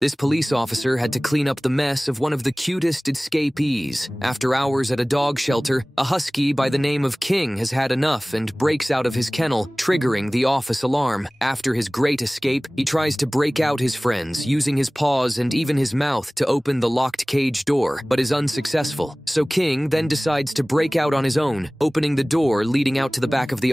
This police officer had to clean up the mess of one of the cutest escapees. After hours at a dog shelter, a husky by the name of King has had enough and breaks out of his kennel, triggering the office alarm. After his great escape, he tries to break out his friends, using his paws and even his mouth to open the locked cage door, but is unsuccessful. So King then decides to break out on his own, opening the door leading out to the back of the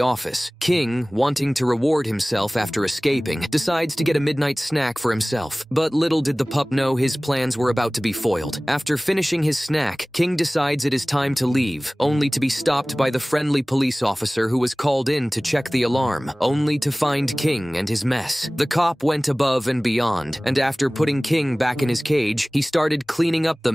office. King, wanting to reward himself after escaping, decides to get a midnight snack for himself, but little Little did the pup know his plans were about to be foiled. After finishing his snack, King decides it is time to leave, only to be stopped by the friendly police officer who was called in to check the alarm, only to find King and his mess. The cop went above and beyond, and after putting King back in his cage, he started cleaning up the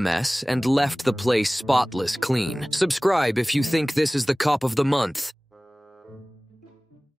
mess and left the place spotless clean. Subscribe if you think this is the cop of the month.